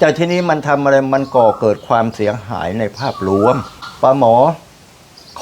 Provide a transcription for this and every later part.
แต่ทีนี้มันทำอะไรมันก่อเกิดความเสียหายในภาพรวมปลาหมอ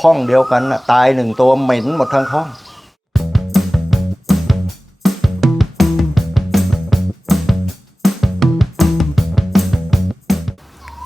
ข้องเดียวกันน่ะตายหนึ่งตัวเหม็นหมดทั้งข้อง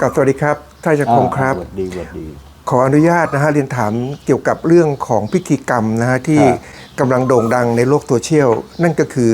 กับสวัสดีครับท่านจักรพงศ์ครับ สวัสดีสวัสดี ขออนุญาตนะฮะเรียนถามเกี่ยวกับเรื่องของพิธีกรรมนะฮะที่ครับ กำลังโด่งดังในโลกโซเชียลนั่นก็คือ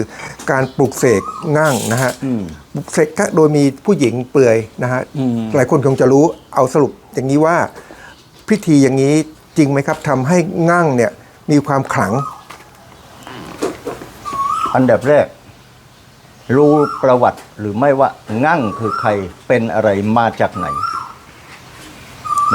การปลุกเสกง่างนะฮะอืมปลุกเสกโดยมีผู้หญิงเปลือยนะฮะอืมหลายคนคงจะรู้เอาสรุปอย่างนี้ว่าพิธีอย่างนี้จริงไหมครับทำให้ง่างเนี่ยมีความขลัง อันดับแรก รู้ประวัติหรือไม่ว่างั่งคือใครเป็นอะไรมาจากไหน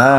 นะ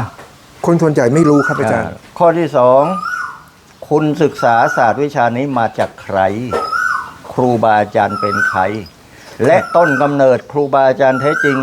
คนส่วนใหญ่ไม่รู้ครับอาจารย์อ่าข้อที่สอง คุณศึกษาศาสตร์วิชานี้มาจากใคร ครูบาอาจารย์เป็นใคร และต้นกำเนิดครูบาอาจารย์แท้จริง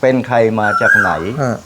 เป็นใครมาจากไหนอ่า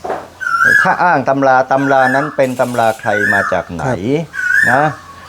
ถ้าอ้างตำราตำรานั้นเป็นตำราใครมาจากไหนครับนะ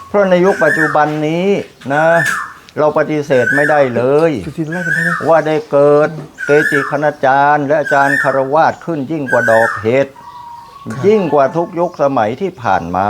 เพราะในยุคปัจจุบันนี้นะ เราปฏิเสธไม่ได้เลยสุทินไล่กันได้ไหมว่าได้เกิดเกจิคณาจารย์ และอาจารย์คารวาสขึ้นยิ่งกว่าดอกเห็ดยิ่งกว่าทุกยุคสมัยที่ผ่านมา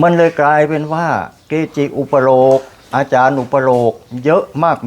มันเลยกลายเป็นว่า เกจิอุปโลก อาจารย์อุปโลก เยอะ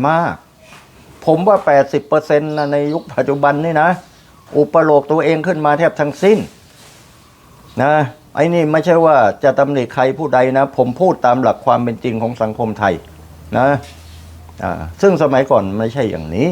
มากๆผมว่า 80%นะในยุคปัจจุบันนี่นะ อุปโลกตัวเองขึ้นมาแทบทั้งสิ้นนะไอ้นี่ไม่ใช่ว่าจะตำหนิใครผู้ใดนะ ผมพูดตามหลักความเป็นจริงของสังคมไทยนะซึ่งสมัยก่อนไม่ใช่อย่างนี้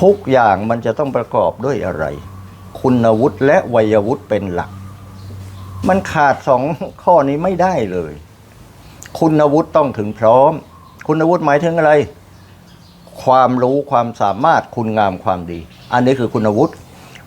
ทุกอย่างมันจะต้องประกอบด้วยอะไร คุณวุฒิและวัยวุฒิเป็นหลัก มันขาดสองข้อนี้ไม่ได้เลย คุณวุฒิต้องถึงพร้อม คุณวุฒิหมายถึงอะไร ความรู้ความสามารถคุณงามความดี อันนี้คือคุณวุฒิ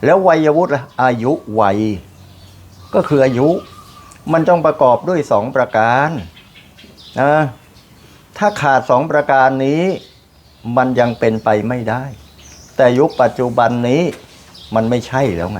แล้ววัยวุฒิล่ะอายุวัย ก็คืออายุ มันต้องประกอบด้วยสองประการนะถ้าขาดสองประการนี้ มันยังเป็นไปไม่ได้ แต่ยุคปัจจุบันนี้มันไม่ใช่แล้วไง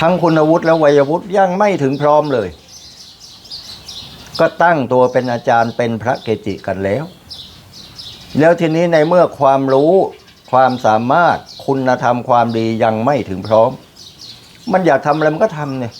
ทั้งคุณวุฒิและวัยวุฒิยังไม่ถึงพร้อมเลย ก็ตั้งตัวเป็นอาจารย์เป็นพระเกจิกันแล้ว แล้วทีนี้ในเมื่อความรู้ความสามารถคุณธรรมความดียังไม่ถึงพร้อม มันอยากทำอะไรมันก็ทำเนี่ย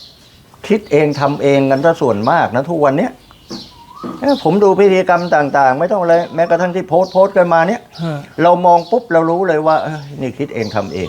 คิดเองทำเองกันซะส่วนมากนะทุกวันเนี้ยเอ้ยผมดูพิธีกรรมต่าง ๆ ไม่ต้องเลยแม้กระทั่งที่โพสต์โพสต์กันมาเนี่ยเรามองปุ๊บเรารู้เลยว่าเอ้ยนี่คิดเองทำเอง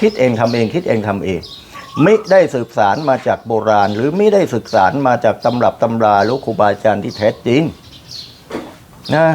คิดเองทำเอง คิดเองทำเองไม่ได้สืบสารมาจากโบราณ หรือไม่ได้ศึกษามาจากตำรับตำราหรือครูบาอาจารย์ที่แท้จริงนะ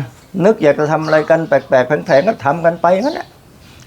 นึกอยากจะทำอะไรกันแปลกๆแผลงๆก็ทำกันไปงั้นแหละ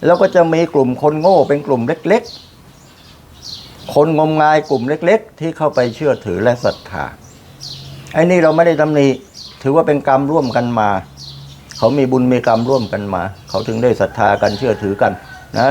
แล้วก็จะมีกลุ่มคนโง่เป็นกลุ่มเล็ก ๆ คนงมงายกลุ่มเล็ก ๆ ที่เข้าไปเชื่อถือและศรัทธาไอ้นี่เราไม่ได้ตำหนิถือว่าเป็นกรรมร่วมกันมา เขามีบุญมีกรรมร่วมกันมา เขาถึงได้ศรัทธากันเชื่อถือกันนะ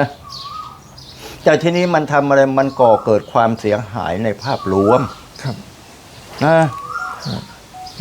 แต่ทีนี้มันทำอะไรมันก่อเกิดความเสียหายในภาพรวมครับนะ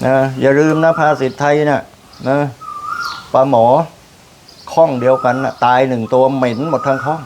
นะอย่าลืมนะภาษิตไทยนะนะปลาหมอข้องเดียวกันนะตายหนึ่งตัวเหม็นหมดทั้งข้อง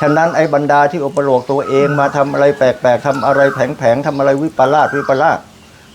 ฉะนั้นไอ้บรรดาที่อุปโลกตัวเองมาทำอะไรแปลกๆทำอะไรแผงๆทำอะไรวิปลาสวิปลาส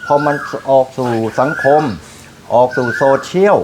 พอมันออกสู่สังคม ออกสู่โซเชียล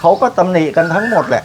เขาก็ตำหนิกันทั้งหมดแหละ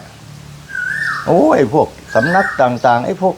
โอ้ยพวก สำนักต่างๆไอ้พวก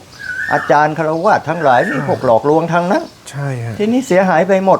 อาจารย์คารวะทั้งหลายนี่พวกหลอกลวงทั้งนั้นใช่ฮะทีนี้เสียหายไปหมด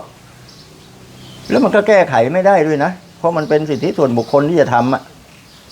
แล้วมันก็แก้ไขไม่ได้ด้วยนะ เพราะมันเป็นสิทธิส่วนบุคคลที่จะทำอะ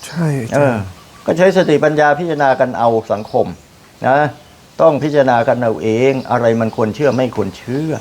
ใช่อาเอจารอย์ก็ใช้สติปัญญาพิจารณากันเอาสังคม นะต้องพิจารณากันเอาเอง อะไรมันควรเชื่อไม่ควรเชื่อ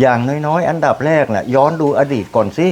อย่างน้อยๆ อันดับแรกน่ะ ย้อนดูอดีตก่อนสิ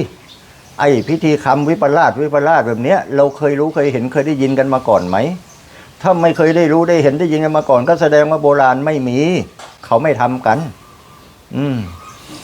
ไอ้พิธีคำวิปลาสวิปลาสแบบเนี้ย เราเคยรู้เคยเห็นเคยได้ยินกันมาก่อนไหม ถ้าไม่เคยได้รู้ได้เห็นได้ยินกันมาก่อน ก็แสดงว่าโบราณไม่มี เขาไม่ทำกัน อืม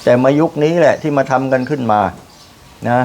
แต่มายุคนี้แหละ ที่มาทำกันขึ้นมา นะ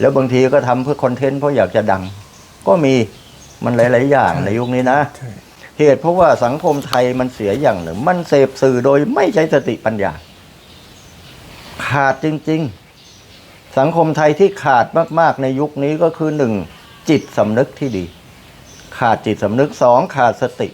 แล้วบางทีก็ทำเพื่อคอนเทนต์เพราะอยากจะดัง ก็มีมันหลาย ๆ อย่างในยุคนี้นะเหตุเพราะว่าสังคมไทยมันเสียอย่างหนึ่ง มันเสพสื่อโดยไม่ใช้สติปัญญา ขาดจริง ๆ สังคมไทยที่ขาดมาก ๆ ในยุคนี้ก็คือหนึ่งจิตสำนึกที่ดี ขาดจิตสำนึกสองขาดสติ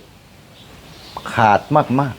ขาดมาก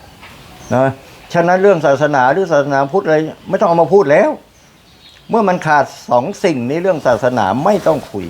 ๆนะฉะนั้นเรื่องศาสนาหรือศาสนาพุทธอะไรไม่ต้องเอามาพูดแล้ว เมื่อมันขาดสองสิ่งนี้เรื่องศาสนาไม่ต้องคุย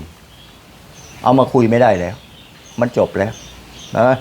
เอามาคุยไม่ได้แล้ว มันจบแล้วนะ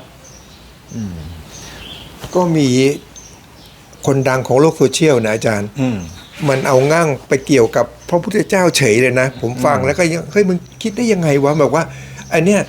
ก็มีคนดังของโลกโซเชียลนะอาจารย์อืมมันเอาง่างไปเกี่ยวกับพระพุทธเจ้าเฉยเลยนะ ผมฟังแล้วก็ยังเฮ้ยมึงคิดได้ยังไงวะแบบว่า ไอเนี้ย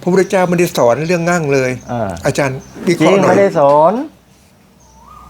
พระพุทธเจ้าไม่ได้สอนเรื่องง่างเลย อ่าอาจารย์วิจเคริราะงห์หน่อไม่ยได้สอน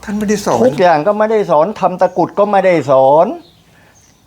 ท่านไม่ได้สอนทุกอย่างก็ไม่ได้สอนทำตะกรุดก็ไม่ได้สอน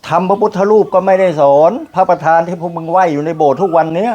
ทำพระพุทธรูปก็ไม่ได้สอน พระประธานที่พวกมึงไหวอยู่ในโบสถ์ทุกวันเนี้ย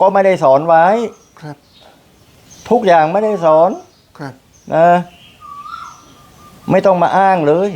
ก็ไม่ได้สอนไว้ ครับทุกอย่างไม่ได้สอนครับ นะไม่ต้องมาอ้างเลย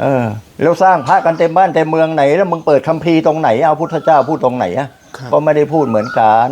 เออแล้วสร้างพระกันเต็มบ้านเต็มเมืองไหน แล้วมึงเปิดคัมภีร์ตรงไหนเอาพุทธเจ้าพูดตรงไหนอะครับ ก็ไม่ได้พูดเหมือนกัน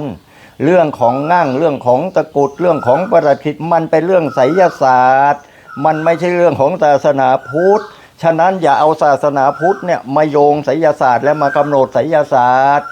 เรื่องของง่างเรื่องของตะกรุดเรื่องของประหลัดขิดมันเป็นเรื่องไสยศาสตร์ มันไม่ใช่เรื่องของศาสนาพุทธฉะนั้นอย่าเอาศาสนาพุทธเนี่ยมาโยงไสยศาสตร์ และมากำหนดไสยศาสตร์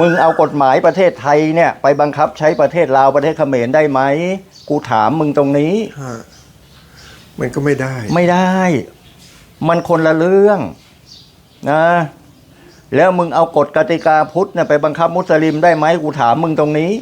มึงเอากฎหมายประเทศไทยเนี่ยไปบังคับใช้ประเทศลาวประเทศเขมรได้ไหมกูถามมึงตรงนี้ฮะมันก็ไม่ได้ ไม่ได้ มันคนละเรื่องนะ แล้วมึงเอากฎกติกาพุทธเนี่ยไปบังคับมุสลิมได้ไหมกูถามมึงตรงนี้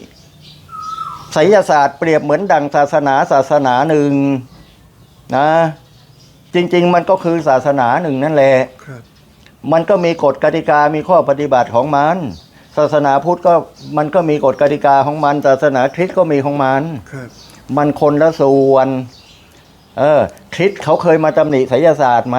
ไสยศาสตร์เปรียบเหมือนดังศาสนาศาสนาหนึ่งนะ จริง ๆ มันก็คือศาสนาหนึ่งนั่นแหละครับมันก็มีกฎกติกามีข้อปฏิบัติของมัน ศาสนาพุทธก็มันก็มีกฎกติกาของมัน ศาสนาคริสต์ก็มีของมันครับมันคนละส่วน เออคริสต์เขาเคยมาตำหนิไสยศาสตร์ไหม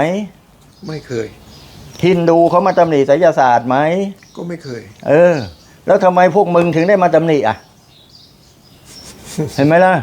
ไม่เคย ฮินดูเขามาตำหนิไสยศาสตร์ไหม ก็ไม่เคย เออ แล้วทำไมพวกมึงถึงได้มาตำหนิอะ เห็นไหมล่ะ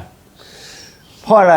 เพราะอะไร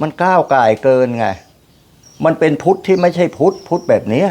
มันก้าวไก่ายเกินไง มันเป็นพุทธที่ไม่ใช่พุทธ พุทธแบบเนี้ย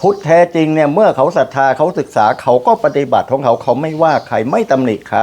พุทธแท้จริงเนี่ยเมื่อเขาศรัทธาเขาศึกษาเขาก็ปฏิบัติของเขาเขาไม่ว่าใครไม่ตำหนิใคร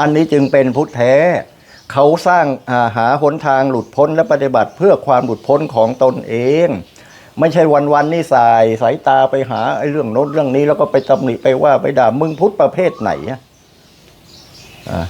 อันนี้จึงเป็นพุทธแท้ เขาสร้างอาหาหนทางหลุดพ้นและปฏิบัติเพื่อความหลุดพ้นของตนเอง ไม่ใช่วันๆนี่สายสายตาไปหาไอ้เรื่องโน้นเรื่องนี้ แล้วก็ไปตำหนิไปว่าไปด่ามึงพุทธประเภทไหนอะอะ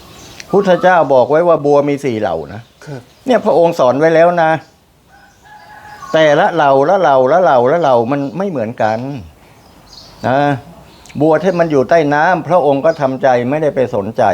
พุทธเจ้าบอกไว้ว่าบัวมีสี่เหล่านะครับเนี่ยพระองค์สอนไว้แล้วนะ แต่ละเหล่าละเหล่าละเหล่าละเหล่ามันไม่เหมือนกันนะบัวที่มันอยู่ใต้น้ำพระองค์ก็ทำใจไม่ได้ไปสนใจ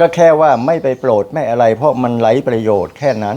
ก็แค่ว่าไม่ไปโปรดไม่อะไร เพราะมันไร้ประโยชน์แค่นั้น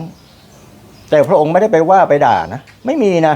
แต่พระองค์ไม่ได้ไปว่าไปด่านะ ไม่มีนะ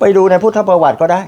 ไปดูในพุทธประวัติก็ได้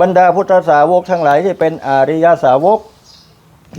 บรรดาพุทธสาวกทั้งหลายที่เป็นอริยสาวก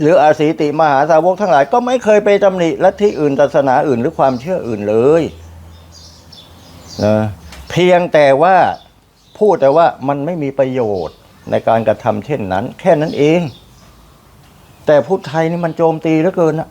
หรืออาสีติมหาสาวกทั้งหลาย ก็ไม่เคยไปตำหนิลัทธิอื่นศาสนาอื่นหรือความเชื่ออื่นเลยนะเพียงแต่ว่าพูดแต่ว่ามันไม่มีประโยชน์ในการกระทำเช่นนั้น แค่นั้นเอง แต่พุทธไทยนี่มันโจมตีเหลือเกินอะ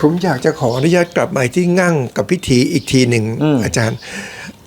ผมอยากจะขออนุญาตกลับมาที่งั่งกับพิธีอีกทีหนึ่งอาจารย์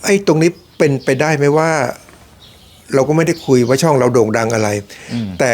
ไอ้ตรงนี้เป็นไปได้ไหมว่า เราก็ไม่ได้คุยว่าช่องเราโด่งดังอะไร แต่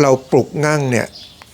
เราปลุกงั่งเนี่ย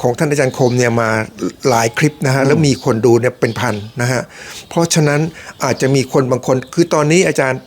ของท่านอาจารย์คมเนี่ยมาหลายคลิปนะฮะแล้วมีคนดูเนี่ยเป็นพันนะฮะเพราะฉะนั้นอาจจะมีคนบางคน คือตอนนี้อาจารย์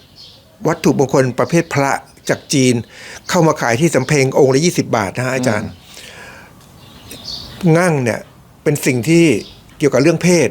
วัตถุมงคลประเภทพระจากจีน เข้ามาขายที่สำเพ็งองค์ละยี่สิบาทนะฮะอาจารย์ งั่งเนี่ยเป็นสิ่งที่เกี่ยวกับเรื่องเพศ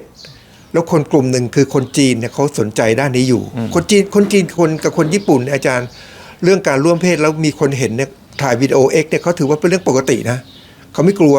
แล้วคนกลุ่มหนึ่งคือคนจีนเนี่ยเขาสนใจด้านนี้อยู่ คนจีนคนจีนคนกับคนญี่ปุ่นเนี่ยอาจารย์เรื่องการร่วมเพศแล้วมีคนเห็นเนี่ยถ่ายวิดีโอเอ็กเนี่ยเขาถือว่าเป็นเรื่องปกตินะเขาไม่กลัว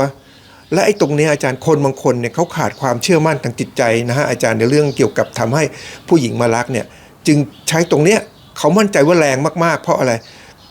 และไอ้ตรงเนี้ยอาจารย์คนบางคนเนี่ยเขาขาดความเชื่อมั่นทางจิตใจนะฮะอาจารย์ในเรื่องเกี่ยวกับทำให้ผู้หญิงมารักเนี่ยจึงใช้ตรงเนี้ยเขามั่นใจว่าแรงมากๆ เพราะอะไร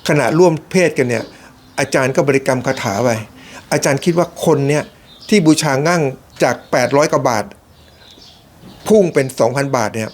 ขณะร่วมเพศกันเนี่ยอาจารย์ก็บริกรรมคาถาไปอาจารย์คิดว่าคนเนี่ยที่บูชางั่ง จาก 800กว่าบาท พุ่งเป็น 2,000 บาทเนี่ย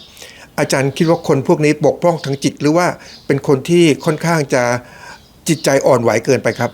อาจารย์คิดว่าคนพวกนี้บกพร่องทางจิตหรือว่าเป็นคนที่ค่อนข้างจะจิตใจอ่อนไหวเกินไปครับ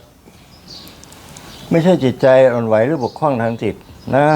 ไม่ใช่จิตใจอ่อนไหวหรือบกพร่องทางจิตนะ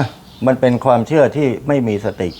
มันเป็นความเชื่อที่ไม่มีสติ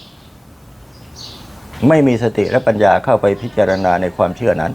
ไม่มีสติและปัญญาเข้าไปพิจารณาในความเชื่อนั้น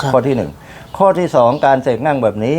ครับข้อที่หนึ่งข้อที่สองการเสกนั่งแบบนี้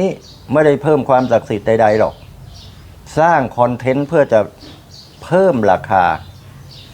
ไม่ได้เพิ่มความศักดิ์สิทธิ์ใดๆหรอก สร้างคอนเทนต์เพื่อจะ เพิ่มราคา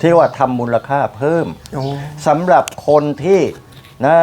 ที่ว่าทำมูลค่าเพิ่มโอ้สำหรับคนที่นะ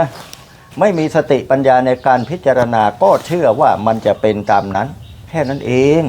ไม่มีสติปัญญาในการพิจารณาก็เชื่อว่ามันจะเป็นตามนั้น แค่นั้นเอง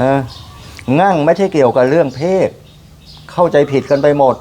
นะงั่งไม่ใช่เกี่ยวกับเรื่องเพศ เข้าใจผิดกันไปหมด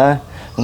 นะ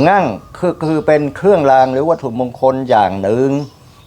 งั่งคือคือเป็นเครื่องรางหรือวัตถุมงคลอย่างหนึ่ง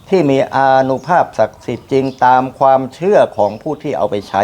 ที่มีอานุภาพศักดิ์สิทธิ์จริงตามความเชื่อของผู้ที่เอาไปใช้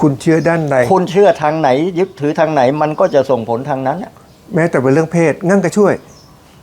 คุณเชื่อด้านในคุณเชื่อทางไหน ยึดถือทางไหนมันก็จะส่งผลทางนั้นน่ะแม้แต่เป็นเรื่องเพศงั้งก็ช่วย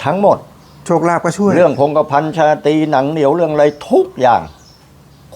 ทั้งหมด โชคลาภก็ช่วย เรื่องคงกระพันชาตรีหนังเหนียวเรื่องอะไรทุกอย่าง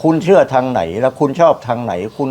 คุณเชื่อทางไหน แล้วคุณชอบทางไหน คุณ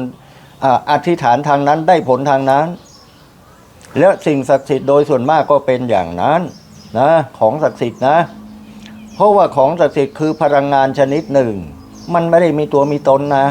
อ่าอธิษฐานทางนั้นได้ผลทางนั้น แล้วสิ่งศักดิ์สิทธิ์โดยส่วนมากก็เป็นอย่างนั้นนะของศักดิ์สิทธิ์นะ เพราะว่าของศักดิ์สิทธิ์คือพลังงานชนิดหนึ่ง มันไม่ได้มีตัวมีตนนะ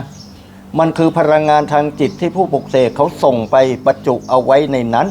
มันคือพลังงานทางจิตที่ผู้ปลุกเสกเขาส่งไปบรรจุเอาไว้ในนั้น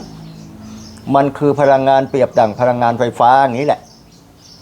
มันคือพลังงานเปรียบดั่งพลังงานไฟฟ้าอย่างนี้แหละ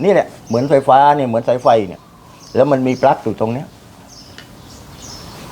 นี่แหละเหมือนไฟฟ้าเนี่ยเหมือนสายไฟเนี่ย แล้วมันมีปลั๊กอยู่ตรงเนี้ย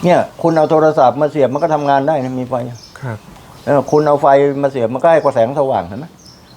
เนี่ยคุณเอาโทรศัพท์มาเสียบมันก็ทำงานได้นะมีไฟครับเออคุณเอาไฟมาเสียบมันก็ให้กระแสงสว่างเห็นไหม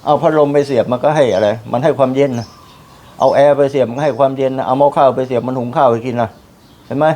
เอาพัดลมไปเสียบมันก็ให้อะไร มันให้ความเย็นนะเอาแอร์ไปเสียบมันก็ให้ความเย็นนะเอาหม้อข้าวไปเสียบมันหุงข้าวให้กินนะเห็นไหม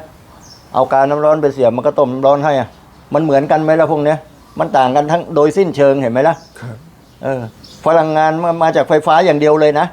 เอาการน้ำร้อนไปเสียบมันก็ต้มร้อนให้อะมันเหมือนกันไหมล่ะพวกเนี้ย มันต่างกันทั้งโดยสิ้นเชิงเห็นไหมล่ะครับเออ พลังงานมามาจากไฟฟ้าอย่างเดียวเลยนะ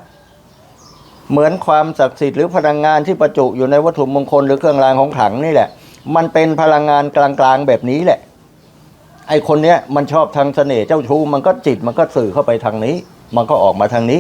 เหมือนความศักดิ์สิทธิ์หรือพลังงานที่ประจุอยู่ในวัตถุมงคลหรือเครื่องรางของขลังนี่แหละ มันเป็นพลังงานกลางๆแบบนี้แหละ ไอคนเนี้ยมันชอบทางเสน่ห์เจ้าชู้มันก็จิตมันก็สื่อเข้าไปทางนี้ มันก็ออกมาทางนี้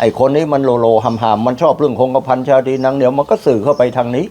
ไอคนนี้มันโลโลหำหำมันชอบเรื่องคงกระพันชาดีนางเหนียวมันก็สื่อเข้าไปทางนี้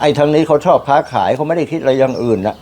ไอทางนี้เขาชอบค้าขายเขาไม่ได้คิดอะไรอย่างอื่นนะ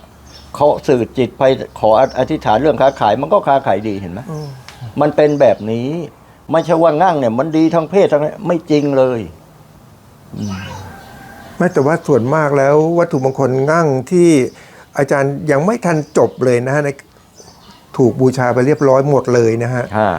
เขาสื่อจิตไปขออธิษฐานเรื่องค้าขาย มันก็ค้าขายดีเห็นไหมอืมมันเป็นแบบนี้ไม่ใช่ว่าง่างเนี่ย มันดีทั้งเพศทั้งอะไรไม่จริงเลยแม้แต่ว่าส่วนมากแล้ว วัตถุมงคลงั่งที่อาจารย์ยังไม่ทันจบเลยนะฮะในถูกบูชาไปเรียบร้อยหมดเลยนะฮะฮ่า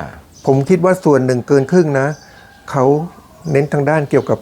ผมคิดว่าส่วนหนึ่งเกินครึ่งนะเขาเน้นทางด้านเกี่ยวกับ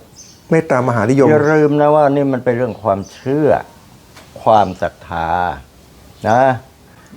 เมตตามหานิยม อย่าลืมนะว่านี่มันเป็นเรื่องความเชื่อ ความศรัทธานะ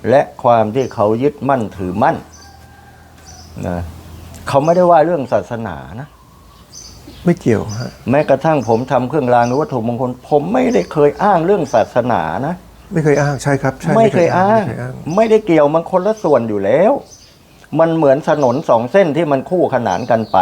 และความที่เขายึดมั่นถือมั่นนะเขาไม่ได้ว่าเรื่องศาสนานะ ไม่เกี่ยวฮะแม้กระทั่งผมทำเครื่องรางหรือวัตถุมงคล ผมไม่ได้เคยอ้างเรื่องศาสนานะ ไม่เคยอ้างใช่ครับใช่ไม่เคยอ้างไม่เคยอ้าง ไม่ได้เกี่ยวมันคนละส่วนอยู่แล้ว มันเหมือนถนนสองเส้นที่มันคู่ขนานกันไป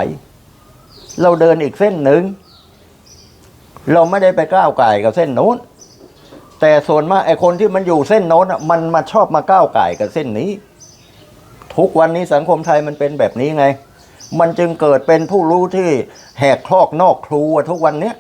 เราเดินอีกเส้นหนึ่ง เราไม่ได้ไปก้าวไก่กับเส้นโน้น แต่ส่วนมากไอ้คนที่มันอยู่เส้นโน้นมันมาชอบมาก้าวไก่กับเส้นนี้ ทุกวันนี้สังคมไทยมันเป็นแบบนี้ไง มันจึงเกิดเป็นผู้รู้ที่แหกคลอกนอกครูทุกวันเนี้ย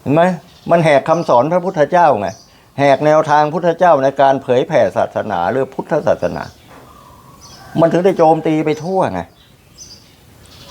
เห็นไหมมันแหกคำสอนพระพุทธเจ้าไงแหกแนวทางพุทธเจ้าในการเผยแผ่ศาสนาหรือพุทธศาสนา มันถึงได้โจมตีไปทั่วไง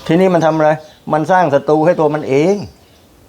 ทีนี้มันทำอะไร มันสร้างศัตรูให้ตัวมันเอง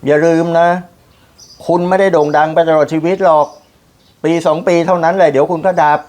อย่าลืมนะ คุณไม่ได้โด่งดังไปตลอดชีวิตหรอก ปีสองปีเท่านั้นแหละเดี๋ยวคุณก็ดับ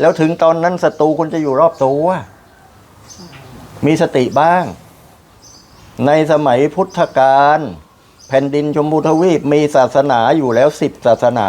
แล้วถึงตอนนั้นศัตรูคุณจะอยู่รอบตัวมีสติบ้าง ในสมัยพุทธกาลแผ่นดินชมพูทวีปมีศาสนาอยู่แล้วสิบศาสนา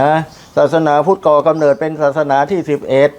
นะศาสนาพุทธก่อกำเนิดเป็นศาสนาที่สิบเอ็ด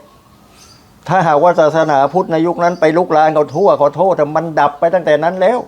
ถ้าหากว่าศาสนาพุทธในยุคนั้นไปลุกลานเขาทั่วขอโทษแต่มันดับไปตั้งแต่นั้นแล้ว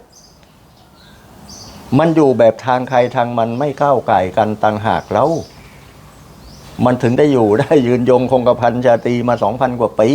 มันอยู่แบบทางใครทางมันไม่ก้าวไก่กันต่างหากแล้ว มันถึงได้อยู่ได้ยืนยงคงกระพันชาตรีมาสองพันกว่าปี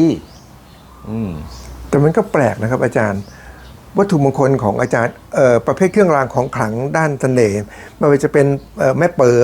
อืมแต่มันก็แปลกนะครับ อาจารย์ วัตถุมงคลของอาจารย์เอ่อประเภทเครื่องรางของขลังด้านเสน่ห์ไม่ว่าจะเป็นเอ่อแม่เป๋อ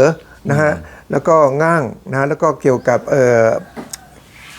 นะฮะแล้วก็ง่างนะฮะแล้วก็เกี่ยวกับเอ่อ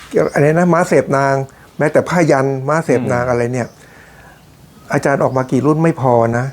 เกี่ยวอะไรนะม้าเสพนาง แม้แต่ผ้ายันม้าเสพนางอะไรเนี่ย อาจารย์ออกมากี่รุ่นไม่พอนะ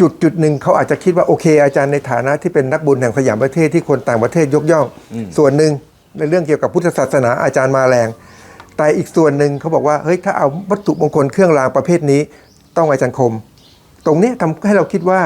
จุดจุดหนึ่งเขาอาจจะคิดว่าโอเค อาจารย์ในฐานะที่เป็นนักบุญแห่งสยามประเทศที่คนต่างประเทศยกย่องอืมส่วนหนึ่งในเรื่องเกี่ยวกับพุทธศาสนาอาจารย์มาแรง แต่อีกส่วนหนึ่งเขาบอกว่าเฮ้ยถ้าเอาวัตถุมงคลเครื่องรางประเภทนี้ ต้องอาจารย์คม ตรงเนี้ยทำให้เราคิดว่า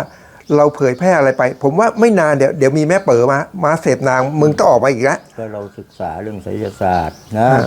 เราเผยแพร่อะไรไป ผมว่าไม่นานเดี๋ยวเดี๋ยวมีแม่เป๋อมามาเสพนางมึงต้องออกมาอีกแล้วก็เราศึกษาเรื่องไสยศาสตร์นะฮะ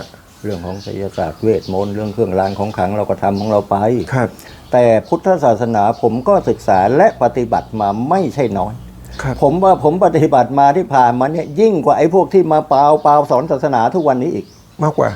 เรื่องของไสยศาสตร์เวทมนต์เรื่องเครื่องรางของขลังเราก็ทำของเราไปครับ แต่พุทธศาสนาผมก็ศึกษาและปฏิบัติมาไม่ใช่น้อยครับผมว่าผมปฏิบัติมาที่ผ่านมาเนี่ยยิ่งกว่าไอ้พวกที่มาเปล่าเปล่าสอนศาสนาทุกวันนี้อีก มากกว่า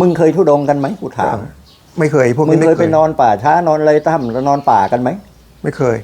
มึงเคยทุดงค์กันไหมกูถาม ไม่เคยพวกมึงนี้เคไม่ยไปนอนป่าช้านอนอะไรถ้ำแล้วนอนป่ากันไหมไม่เคย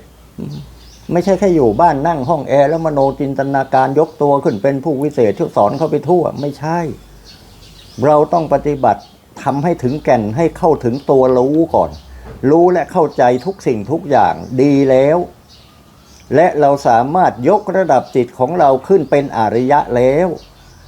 ไม่ใช่แค่อยู่บ้านนั่งห้องแอร์แล้วมโนจินตนาการยกตัวขึ้นเป็นผู้วิเศษที่สอนเขาไปทั่ว ไม่ใช่ เราต้องปฏิบัติทำให้ถึงแก่นให้เข้าถึงตัวรู้ก่อน รู้และเข้าใจทุกสิ่งทุกอย่างดีแล้ว และเราสามารถยกระดับจิตของเราขึ้นเป็นอริยะแล้ว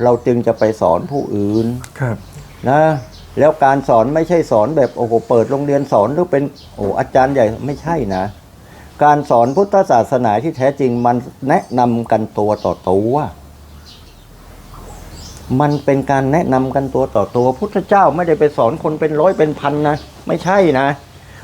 เราจึงจะไปสอนผู้อื่นครับนะแล้วการสอนไม่ใช่สอนแบบโอ้โหเปิดโรงเรียนสอนหรือเป็นโอ้อาจารย์ใหญ่ไม่ใช่นะ การสอนพุทธศาสนาที่แท้จริงมันแนะนำกันตัวต่อตัวมันเป็นการแนะนำกันตัวต่อตัวพุทธเจ้าไม่ได้ไปสอนคนเป็นร้อยเป็นพันนะ ไม่ใช่นะ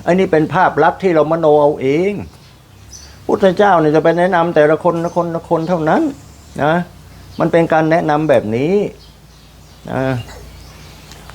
อันนี้เป็นภาพลักษณ์ที่เรามโนเอาเอง พุทธเจ้าเนี่ยจะไปแนะนำแต่ละคนละคนละคนเท่านั้นนะมันเป็นการแนะนำแบบนี้นะ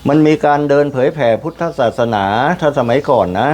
มันมีการเดินเผยแผ่พุทธศาสนาถ้าสมัยก่อนนะ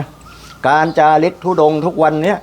การจาริกทุดงทุกวันเนี้ย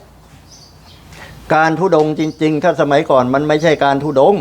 การทุดงจริง ๆ ถ้าสมัยก่อนมันไม่ใช่การทุดง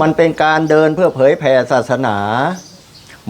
มันเป็นการเดินเพื่อเผยแผ่ศาสนา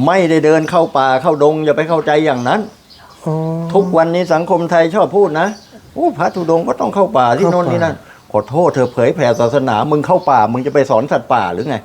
ไม่ได้เดินเข้าป่าเข้าดงอย่าไปเข้าใจอย่างนั้น ทุกวันนี้สังคมไทยชอบพูดนะโอ้พระธุดงค์ก็ต้องเข้าป่าที่เข้าโน่นป่านี่นั่นขอโทษเธอเผยแผ่ศาสนา มึงเข้าป่า มึงจะไปสอนสัตว์ป่าหรือไง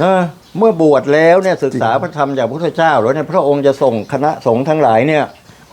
เออเมื่อบวชแล้วเนี่ยศึกษาพระธรรมจากพระพุทธเจ้า แล้วเนี่ยพระองค์จะส่งคณะสงฆ์ทั้งหลายเนี่ย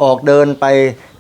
ออกเดินไป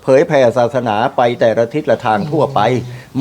เผยแผ่ศาสนาไปแต่ละทิศละทางทั่วไป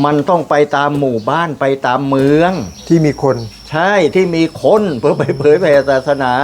มันต้องไปตามหมู่บ้านไปตามเมือง ที่มีคน ใช่ที่มีคนเพื่อไปเผยแผ่ศาสนา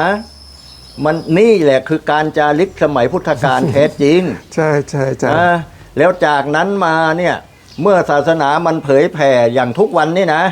มันนี่แหละคือการจาริกสมัยพุทธกาลแท้จริงใช่ใช่อาจารย์นะแล้วจากนั้นมาเนี่ยเมื่อศาสนามันเผยแผ่อย่างทุกวันนี่นะ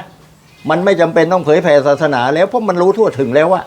มันไม่จำเป็นต้องเผยแผ่ศาสนาแล้วเพราะมันรู้ทั่วถึงแล้วว่า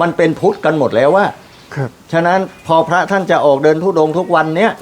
มันเป็นพุทธกันหมดแล้วว่าครับฉะนั้นพอพระท่านจะออกเดินทุดงค์ทุกวันเนี่ย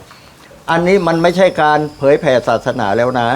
อันนี้มันไม่ใช่การเผยแผ่ศาสนาแล้วนะ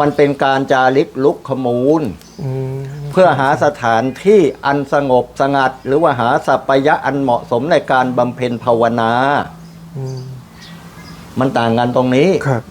มันเป็นการจาริกลุกขมูลอืม เพื่อหาสถานที่อันสงบสงัด หรือว่าหาสัปยะอันเหมาะสมในการบำเพ็ญภาวนา อืมมันต่างกันตรงนี้ ครับ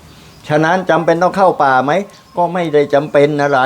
ฉะนั้นจำเป็นต้องเข้าป่าไหม ก็ไม่ได้จำเป็นอะไร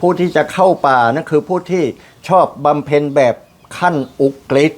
ผู้ที่จะเข้าป่านั่นคือผู้ที่ชอบบำเพ็ญแบบขั้นอุกฤษ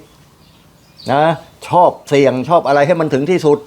นะชอบเสี่ยงชอบอะไรให้มันถึงที่สุด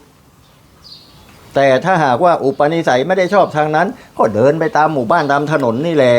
แต่ถ้าหากว่าอุปนิสัยไม่ได้ชอบทางนั้น ก็เดินไปตามหมู่บ้านตามถนนนี่แหละ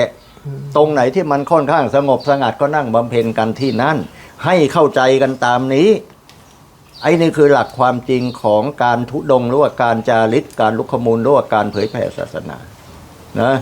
ตรงไหนที่มันค่อนข้างสงบสงัดก็นั่งบำเพ็ญกันที่นั่น ให้เข้าใจกันตามนี้ ไอ้นี่คือหลักความจริงของการทุดงค์หรือว่าการจาริกการลุกขมูลหรือว่าการเผยแผ่ศาสนานะ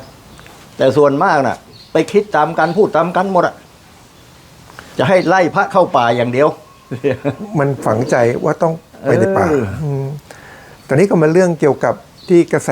แต่ส่วนมากน่ะ ไปคิดตามกันพูดตามกันหมดอะจะให้ไล่พระเข้าป่าอย่างเดียว มันฝังใจว่าต้องไปในป่าเอออืมตอนนี้ก็มาเรื่องเกี่ยวกับที่กระแส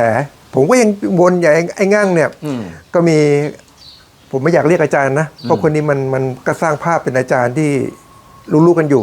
ผมก็ยังวนอย่างไอ้ง่างเนี่ยอืมก็มี ผมไม่อยากเรียกอาจารย์นะ เพราะคนนี้มันมันก็สร้างภาพเป็นอาจารย์ที่รู้ๆกันอยู่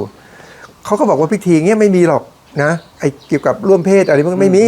เขาก็บอกว่าพิธีเงี้ยไม่มีหรอกนะไอ้เกี่ยวกับร่วมเพศอะไรมันก็ไม่มี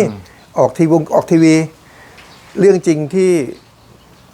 ออกทีวงออกทีวี เรื่องจริงที่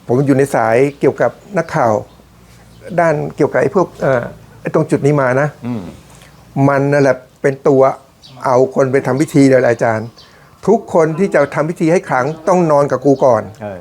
ผมอยู่ในสายเกี่ยวกับนักข่าว ด้านเกี่ยวกับไอ้พวกเอ่อไอ้ตรงจุดนี้มานะอืมมันนั่นแหละเป็นตัวเอาคนไปทำพิธีเลยอาจารย์ ทุกคนที่จะทำพิธีให้ขลังต้องนอนกับกูก่อนเออ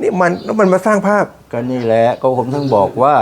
นี่มันแล้วมันมาสร้างภาพ ก็นี่แหละก็ผมถึงบอกว่า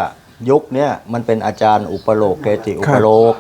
ยุคเนี้ยมันเป็นอาจารย์อุปโลกเกจิอุปโลก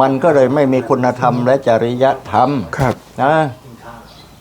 มันก็เลยไม่มีคุณธรรมและจริยธรรมครับนะ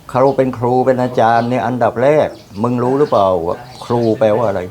เขาเป็นครูเป็นอาจารย์เนี่ยอันดับแรก มึงรู้หรือเปล่าว่าครูแปลว่าอะไร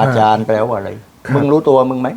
อาจารย์แปลว่าอะไร มึงรู้ตัวมึงไหม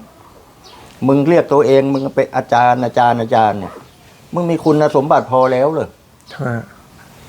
มึงเรียกตัวเองมึงเป็นอาจารย์อาจารย์อาจารย์เนี่ยมึงมีคุณสมบัติพอแล้วเลยฮะ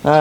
นะ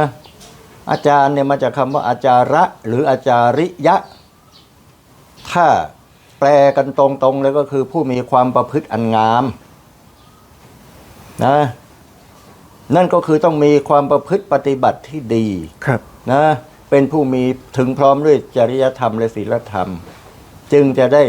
อาจารย์เนี่ยมาจากคำว่าอาจาระหรืออาจาริยะ ถ้าแปลกันตรงๆเลยก็คือผู้มีความประพฤติอันงามนะนั่นก็คือต้องมีความประพฤติปฏิบัติที่ดีครับนะเป็นผู้มีถึงพร้อมด้วยจริยธรรมและศีลธรรม จึงจะได้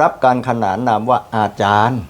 รับการขนานนามว่าอาจารย์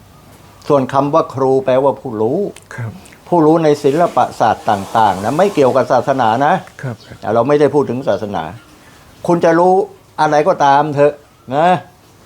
ส่วนคำว่าครูแปลว่าผู้รู้ครับ ผู้รู้ในศิลปศาสตร์ต่างๆนะไม่เกี่ยวกับศาสนานะครับเราไม่ได้พูดถึงศาสนา คุณจะรู้อะไรก็ตามเถอะนะ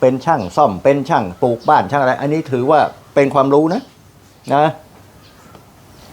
เป็นช่างซ่อมเป็นช่างปลูกบ้านช่างอะไร อันนี้ถือว่าเป็นความรู้นะนะ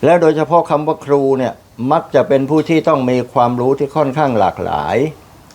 แล้วโดยเฉพาะคำว่าครูเนี่ยมักจะเป็นผู้ที่ต้องมีความรู้ที่ค่อนข้างหลากหลาย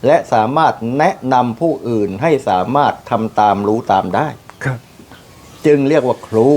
และสามารถแนะนำผู้อื่นให้สามารถทำตามรู้ตามได้ ครับ จึงเรียกว่าครู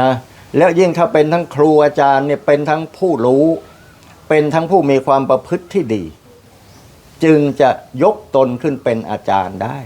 นะ แล้วยิ่งถ้าเป็นทั้งครูอาจารย์เนี่ยเป็นทั้งผู้รู้ เป็นทั้งผู้มีความประพฤติที่ดี จึงจะยกตนขึ้นเป็นอาจารย์ได้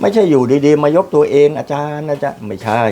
ไม่ใช่อยู่ดี ๆ มายกตัวเองอาจารย์อาจารย์ไม่ใช่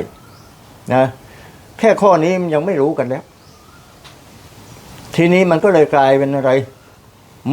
นะแค่ข้อนี้มันยังไม่รู้กันแล้ว ทีนี้มันก็เลยกลายเป็นอะไร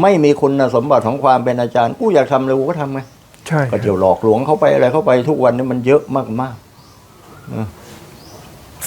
ไม่มีคุณสมบัติของความเป็นอาจารย์ กูอยากทำเลยกูก็ทำไงใช่ก็เดี๋ยวหลอกลวงเข้าไปอะไรเข้าไปทุกวันนี้มันเยอะมาก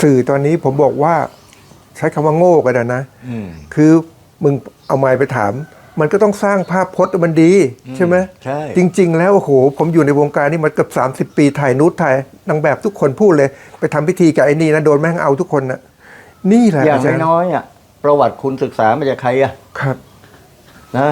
สื่อตอนนี้ผมบอกว่าใช้คำว่าโง่กันนะนะๆอืมคือมึงเอาไม้ไปถาม มันก็ต้องสร้างภาพพจน์มันดี ใช่ไหมใช่ จริง ๆ แล้วโอ้โหผมอยู่ในวงการนี้มาเกือบ30 ปีถ่ายนูดถ่ายนางแบบทุกคนพูดเลย ไปทำพิธีกับไอ้นี่นะโดนแม่งเอาทุกคนนะนี่แหละอย่างอาจารย์น้อยๆอะประวัติคุณศึกษามาจากใครอะครับ นะ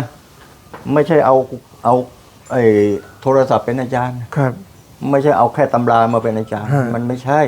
ไม่ใช่เอาเอาไอ้โทรศัพท์เป็นอาจารย์ ครับ ไม่ใช่เอาแค่ตำรามาเป็นอาจารย์ ฮะ มันไม่ใช่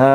นะ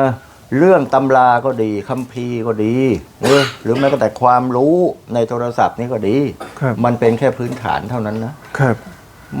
เรื่องตำราก็ดีคัมภีร์ก็ดีเออหรือแม้แต่ความรู้ในโทรศัพท์นี่ก็ดีครับมันเป็นแค่พื้นฐานเท่านั้นนะครับ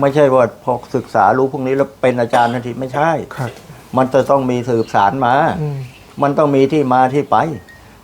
ไม่ใช่ว่าพอศึกษารู้พวกนี้แล้วเป็นอาจารย์ทันทีไม่ใช่ครับ มันจะต้องมีสืบสารมาอืมมันต้องมีที่มาที่ไป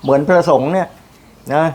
เหมือนพระสงฆ์เนี่ยนะ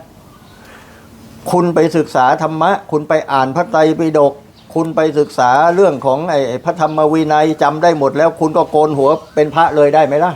คุณไปศึกษาธรรมะ คุณไปอ่านพระไตรปิฎกคุณไปศึกษาเรื่องของไอ้ไอ้พระธรรมวินัยจำได้หมดแล้ว คุณก็โกนหัวเป็นพระเลยได้ไหมล่ะ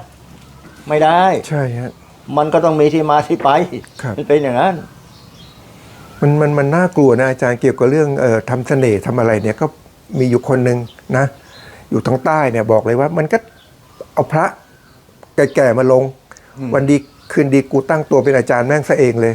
ไม่ได้ ใช่ฮะ มันก็ต้องมีที่มาที่ไปครับ มันเป็นอย่างนั้น มันมันมันน่ากลัวนะอาจารย์เกี่ยวกับเรื่องเอ่อทำเสน่ห์ทำอะไรเนี่ยก็มีอยู่คนหนึ่งนะ อยู่ทางใต้เนี่ยบอกเลยว่ามันก็เอาพระแก่ๆมาลงอืมวันดีคืนดีกูตั้งตัวเป็นอาจารย์แม่งซะเองเลย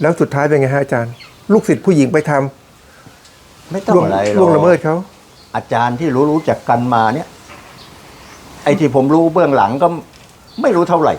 แล้วสุดท้ายเป็นไงฮะอาจารย์ ลูกศิษย์ผู้หญิงไปทำไม่ต้องล่วงอะไรหรล่วงอกละเมิดเขา อาจารย์ที่รู้รู้จักกันมาเนี่ย ไอ้ที่ผมรู้เบื้องหลังก็ ไม่รู้เท่าไหร่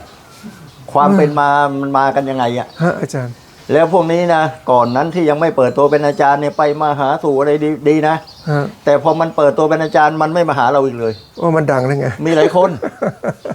ความเป็นมามันมากันยังไงอะฮะอาจารย์ แล้วพวกนี้นะก่อนนั้นที่ยังไม่เปิดตัวเป็นอาจารย์เนี่ยไปมาหาสู่อะไรดีดีนะฮะแต่พอมันเปิดตัวเป็นอาจารย์มันไม่มาหาเราอีกเลย ว่ามันดังแล้วไง มีหลายคน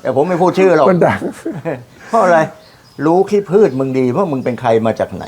แต่ผมไม่พูดชื่อหรอกมันดัง เพราะอะไร รู้ขี้พืชมึงดีเพราะมึงเป็นใครมาจากไหน